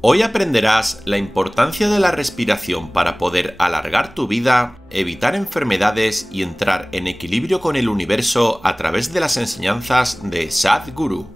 Hoy aprenderás la importancia de la respiración para poder alargar tu vida, evitar enfermedades y entrar en equilibrio con el universo a través de las enseñanzas de Sadhguru.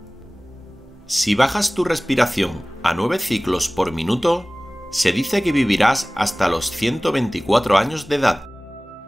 Si bajas tu respiración a 9 ciclos por minuto, se dice que vivirás hasta los 124 años de edad.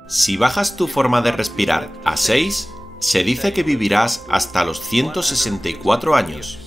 Si bajas tu forma de respirar a 6, se dice que vivirás hasta los 164 años.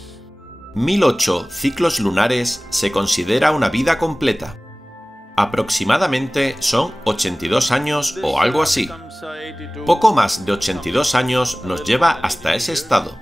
1008 ciclos lunares se considera una vida completa. Aproximadamente son 82 años o algo así. Poco más de 82 años nos lleva hasta ese estado.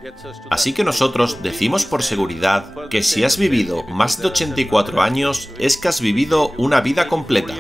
Así que nosotros decimos por seguridad que si has vivido más de 84 años es que has vivido una vida completa.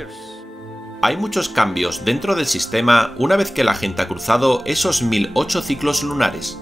Hay muchos cambios dentro del sistema una vez que la gente ha cruzado esos 1008 ciclos lunares.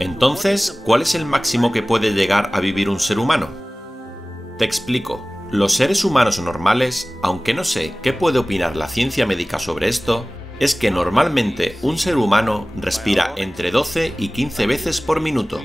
Entonces, ¿cuál es el máximo que puede llegar a vivir un ser humano? Te explico. Los seres humanos normales, aunque no sé qué puede opinar la ciencia médica sobre esto, es que normalmente un ser humano respira entre 12 y 15 veces por minuto.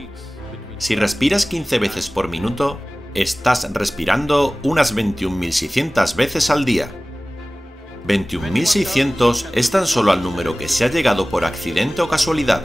Si respiras 15 veces por minuto, estás respirando unas 21.600 veces al día. 21.600 es tan solo al número que se ha llegado por accidente o casualidad.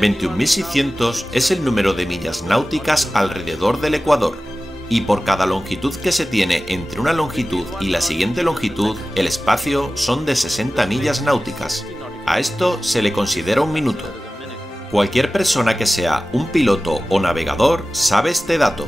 21.600 es el número de millas náuticas alrededor del Ecuador, y por cada longitud que se tiene entre una longitud y la siguiente longitud, el espacio son de 60 millas náuticas. A esto se le considera un minuto. Cualquier persona que sea un piloto o navegador sabe este dato.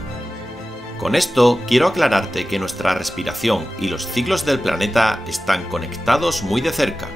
Con esto quiero aclararte que nuestra respiración y los ciclos del planeta están conectados muy de cerca.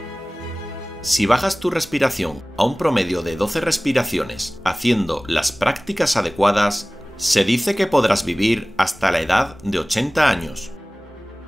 Si bajas tu respiración a un promedio de 12 respiraciones haciendo las prácticas adecuadas, se dice que podrás vivir hasta la edad de 80 años.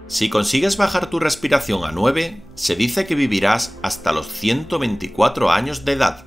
Si consigues bajar tu respiración a 9, se dice que vivirás hasta los 124 años de edad.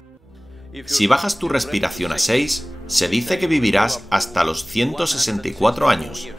Si bajas tu respiración a 6, se dice que vivirás hasta los 164 años.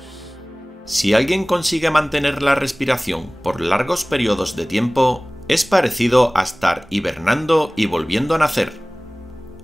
Si alguien consigue mantener la respiración por largos periodos de tiempo, es parecido a estar hibernando y volviendo a nacer.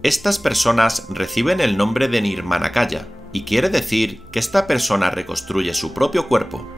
Estas personas reciben el nombre de Nirmanakaya, y quiere decir que esta persona reconstruye su propio cuerpo.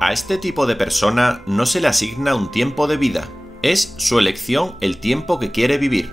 A este tipo de persona no se le asigna un tiempo de vida, es su elección el tiempo que quiere vivir.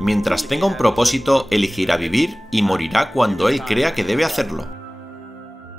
Mientras tenga un propósito, elegirá vivir y morirá cuando él crea que debe hacerlo.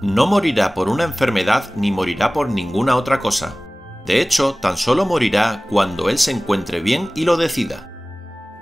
No morirá por una enfermedad ni morirá por ninguna otra cosa. De hecho, tan solo morirá cuando él se encuentre bien y lo decida.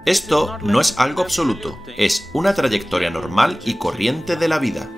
Esto no es algo absoluto, es una trayectoria normal y corriente de la vida.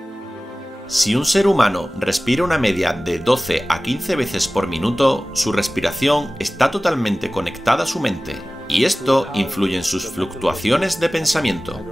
Si un ser humano respira una media de 12 a 15 veces por minuto, su respiración está totalmente conectada a su mente, y esto influye en sus fluctuaciones de pensamiento.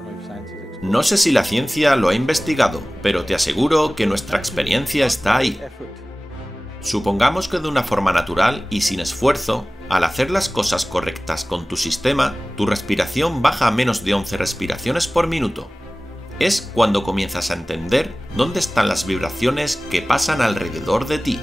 No sé si la ciencia lo ha investigado, pero te aseguro que nuestra experiencia está ahí. Supongamos que de una forma natural y sin esfuerzo, al hacer las cosas correctas con tu sistema, tu respiración baja a menos de 11 respiraciones por minuto. Es cuando comienzas a entender dónde están las vibraciones que pasan alrededor de ti.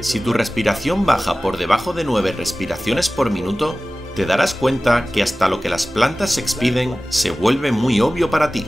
Si tu respiración baja por debajo de 9 respiraciones por minuto, te darás cuenta que hasta lo que las plantas expiden se vuelve muy obvio para ti.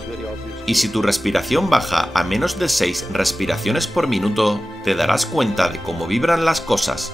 Y si tu respiración baja a menos de 6 respiraciones por minuto, te darás cuenta de cómo vibran las cosas.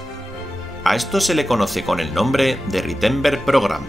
A esto se le conoce con el nombre de Rittenberg Program.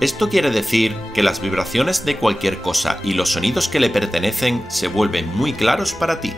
Esto quiere decir que las vibraciones de cualquier cosa y los sonidos que le pertenecen se vuelven muy claros para ti.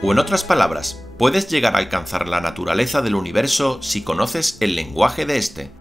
O en otras palabras, puedes llegar a alcanzar la naturaleza del universo si conoces el lenguaje de este.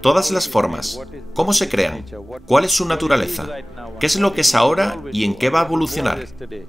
Todas las formas, cómo se crean, cuál es su naturaleza, qué es lo que es ahora y en qué va a evolucionar,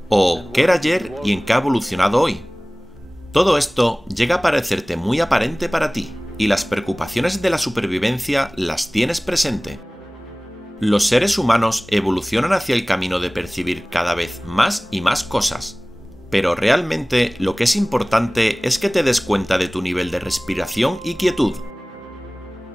o qué era ayer y en qué ha evolucionado hoy. Todo esto llega a parecerte muy aparente para ti y las preocupaciones de la supervivencia las tienes presente. Los seres humanos evolucionan hacia el camino de percibir cada vez más y más cosas, pero realmente lo que es importante es que te des cuenta de tu nivel de respiración y quietud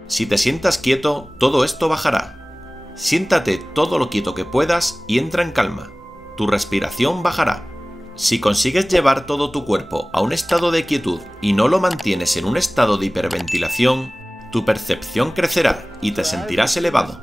si te sientas quieto, todo esto bajará. Siéntate todo lo quieto que puedas y entra en calma. Tu respiración bajará. Si consigues llevar todo tu cuerpo a un estado de quietud y no lo mantienes en un estado de hiperventilación, tu percepción crecerá y te sentirás elevado.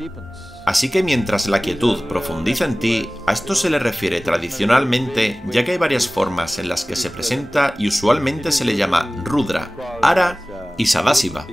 Así que mientras la quietud profundiza en ti, a esto se le refiere tradicionalmente ya que hay varias formas en las que se presenta y usualmente se le llama Rudra, Ara y Sadasiva.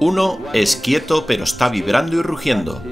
Uno es quieto pero está vibrando y rugiendo.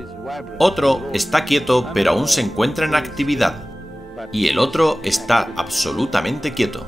Otro está quieto pero aún se encuentra en actividad. Y el otro está absolutamente quieto.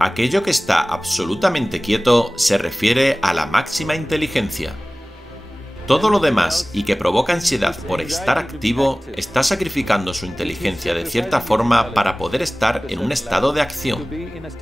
Aquello que está absolutamente quieto se refiere a la máxima inteligencia. Todo lo demás y que provoca ansiedad por estar activo está sacrificando su inteligencia de cierta forma para poder estar en un estado de acción.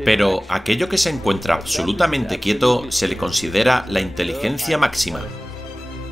Pero aquello que se encuentra absolutamente quieto se le considera la inteligencia máxima.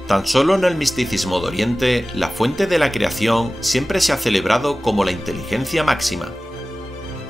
Tan solo en el misticismo de Oriente, la fuente de la creación siempre se ha celebrado como la inteligencia máxima.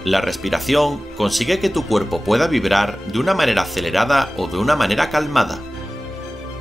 La respiración consigue que tu cuerpo pueda vibrar de una manera acelerada o de una manera calmada.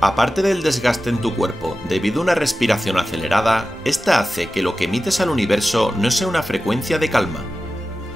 Aparte del desgaste en tu cuerpo debido a una respiración acelerada, esta hace que lo que emites al universo no sea una frecuencia de calma.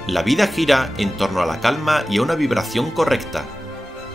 La vida gira en torno a la calma y a una vibración correcta.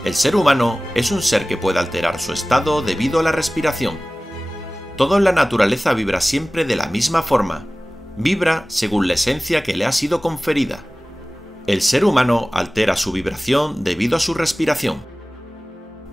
El ser humano es un ser que puede alterar su estado debido a la respiración. Todo en la naturaleza vibra siempre de la misma forma. Vibra según la esencia que le ha sido conferida. El ser humano altera su vibración debido a su respiración.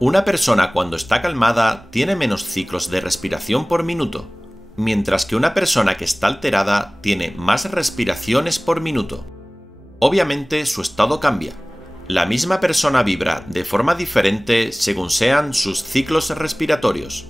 Una persona cuando está calmada tiene menos ciclos de respiración por minuto, mientras que una persona que está alterada tiene más respiraciones por minuto. Obviamente su estado cambia. La misma persona vibra de forma diferente según sean sus ciclos respiratorios.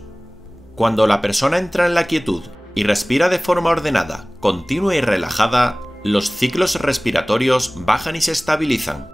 Cuando la persona entra en la quietud y respira de forma ordenada, continua y relajada, los ciclos respiratorios bajan y se estabilizan,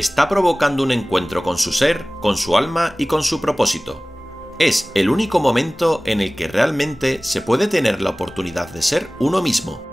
está provocando un encuentro con su ser, con su alma y con su propósito. Es el único momento en el que realmente se puede tener la oportunidad de ser uno mismo.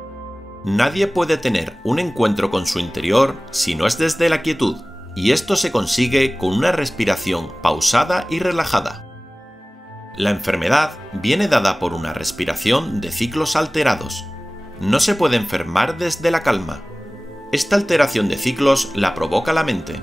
Nadie puede tener un encuentro con su interior si no es desde la quietud, y esto se consigue con una respiración pausada y relajada. La enfermedad viene dada por una respiración de ciclos alterados. No se puede enfermar desde la calma, esta alteración de ciclos la provoca la mente.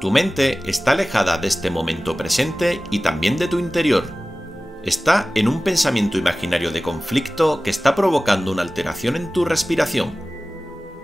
Tu mente está alejada de este momento presente y también de tu interior. Está en un pensamiento imaginario de conflicto que está provocando una alteración en tu respiración.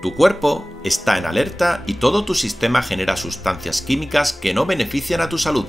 Tu cuerpo está en alerta y todo tu sistema genera sustancias químicas que no benefician a tu salud.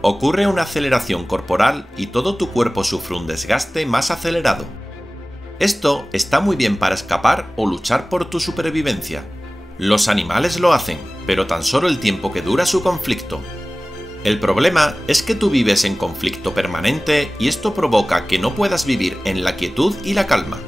Ocurre una aceleración corporal y todo tu cuerpo sufre un desgaste más acelerado. Esto está muy bien para escapar o luchar por tu supervivencia. Los animales lo hacen, pero tan solo el tiempo que dura su conflicto. El problema es que tú vives en conflicto permanente y esto provoca que no puedas vivir en la quietud y la calma.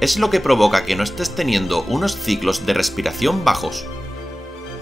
Es lo que provoca que no estés teniendo unos ciclos de respiración bajos.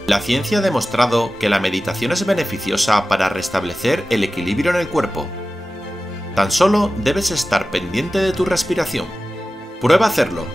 La ciencia ha demostrado que la meditación es beneficiosa para restablecer el equilibrio en el cuerpo. Tan solo debes estar pendiente de tu respiración Prueba a hacerlo.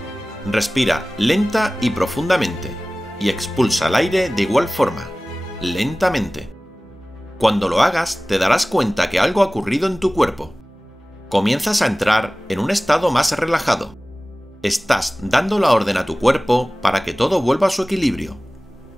Respira lenta y profundamente y expulsa el aire de igual forma, lentamente. Cuando lo hagas te darás cuenta que algo ha ocurrido en tu cuerpo. Comienzas a entrar en un estado más relajado. Estás dando la orden a tu cuerpo para que todo vuelva a su equilibrio.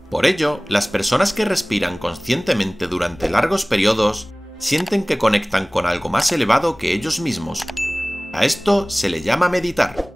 Por ello, las personas que respiran conscientemente durante largos periodos sienten que conectan con algo más elevado que ellos mismos. A esto se le llama meditar.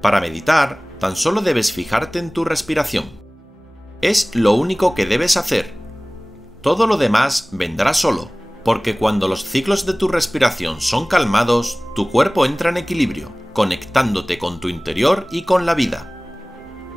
Para meditar, tan solo debes fijarte en tu respiración. Es lo único que debes hacer. Todo lo demás vendrá solo, porque cuando los ciclos de tu respiración son calmados, tu cuerpo entra en equilibrio, conectándote con tu interior y con la vida.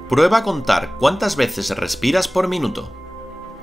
Prueba a contar cuántas veces respiras por minuto.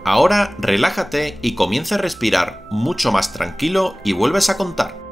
Ahora relájate y comienza a respirar mucho más tranquilo y vuelves a contar.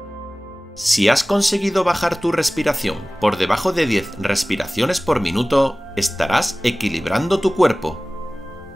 Si has conseguido bajar tu respiración por debajo de 10 respiraciones por minuto, estarás equilibrando tu cuerpo.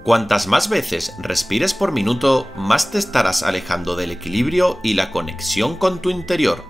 Cuantas más veces respires por minuto, más te estarás alejando del equilibrio y la conexión con tu interior.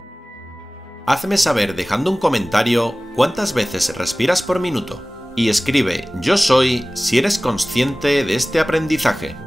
Hazme saber dejando un comentario cuántas veces respiras por minuto y escribe yo soy si eres consciente de este aprendizaje.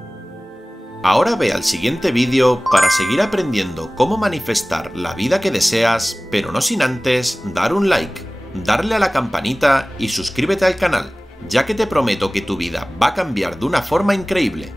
Ahora ve al siguiente vídeo para seguir aprendiendo cómo manifestar la vida que deseas, pero no sin antes dar un like, darle a la campanita y suscríbete al canal, ya que te prometo que tu vida va a cambiar de una forma increíble.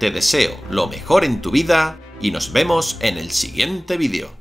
Te deseo lo mejor en tu vida y nos vemos en el siguiente vídeo.